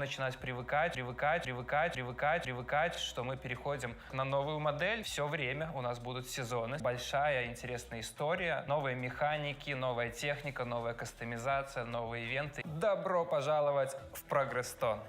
начинать привыкать, привыкать, привыкать, привыкать, привыкать, что мы переходим на новую модель. Все время у нас будут сезоны. Большая интересная история, новые механики, новая техника, новая кастомизация, новые ивенты. Добро пожаловать в Прогресс Тон.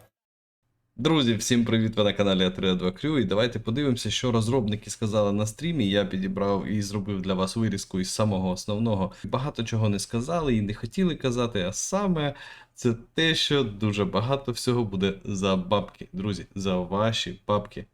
Друзі, всім привіт! Ви на каналі a 2 Crew і давайте подивимося, що розробники сказали на стрімі. Я підібрав і зробив для вас вирізку із самого основного. Багато чого не сказали і не хотіли казати, а саме це те, що дуже багато всього буде за бабки. Друзі, за ваші бабки.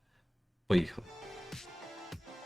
Поїхали.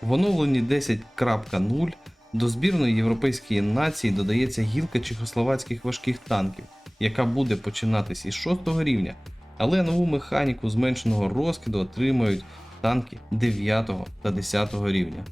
В оновленні 10.0 до збірної європейської нації додається гілка чехословацьких важких танків, яка буде починатись із 6 рівня але нову механіку зменшеного розкиду отримають танки 9 та 10 рівня.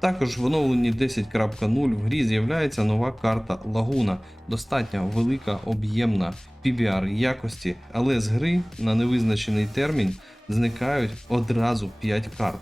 Також в оновленні 10.0 в грі з'являється нова карта Лагуна, достатньо велика об'ємна PBR якості, але з гри на невизначений термін зникають одразу 5 карт.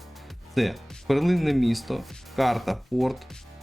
Це перлинне місто, карта Порт,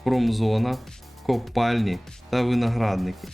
промзона, копальні та виноградники.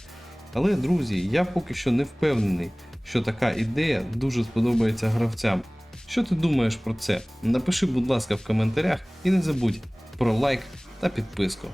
Але, друзі, я поки що не впевнений, що така ідея дуже сподобається гравцям. Що ти думаєш про це? Напиши, будь ласка, в коментарях і не забудь про лайк та підписку.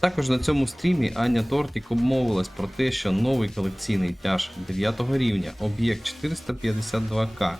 Також на цьому стрімі Аня Тортік обмовилась про те, що новий колекційний тяж 9 рівня, об'єкт 452К,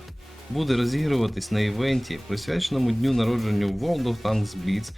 буде розігруватись на івенті, присвяченому дню народження World of Tanks Blitz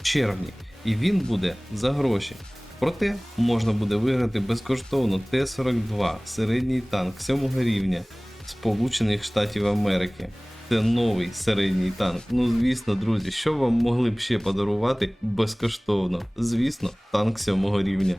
в червні, і він буде за гроші. Проте можна буде виграти безкоштовно Т-42 середній танк 7 рівня Сполучених Штатів Америки. Це новий середній танк. Ну звісно, друзі, що вам могли б ще подарувати безкоштовно? Звісно, танк 7 рівня.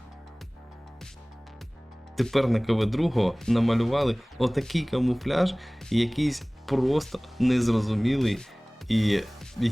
Тепер на КВ2 намалювали отакий камуфляж, якийсь просто незрозумілий, і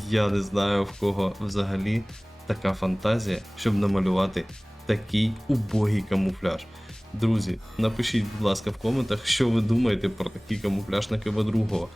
я не знаю в кого взагалі така фантазія, щоб намалювати такий убогий камуфляж. Друзі, напишіть, будь ласка, в коментах, що ви думаєте про такий камуфляж на КВ2.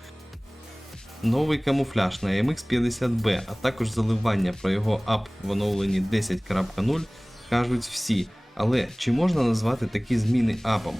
Новий камуфляж на MX50B, а також заливання про його ап в оновленні 10.0 кажуть всі. Але чи можна назвати такі зміни апом?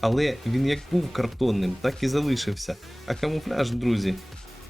Але він як був картонним, так і залишився. А камуфляж, друзі,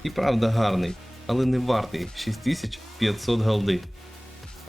і правда гарний, але не вартий 6500 голди.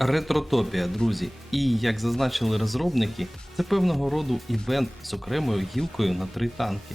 Ретротопія, друзі, і як зазначили розробники, це певного роду івент з окремою гілкою на три танки.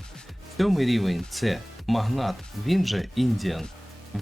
Сьомий рівень це Магнат, він же Індіан.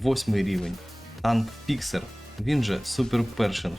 Восьмий рівень танк Піксер, він же Супер Першинг.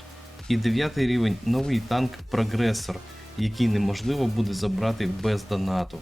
І дев'ятий рівень новий танк Прогресор, який неможливо буде забрати без донату.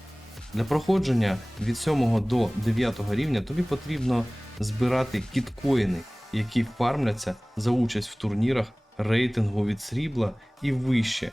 Для проходження від 7 до 9 рівня тобі потрібно збирати кіткоїни, які фармляться за участь в турнірах рейтингу від срібла і вище,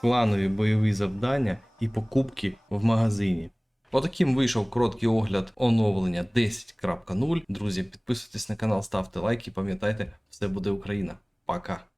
кланові бойові завдання і покупки в магазині. Отаким вийшов короткий огляд оновлення 10.0. Друзі, підписуйтесь на канал, ставте лайки, пам'ятайте, все буде Україна. Пока!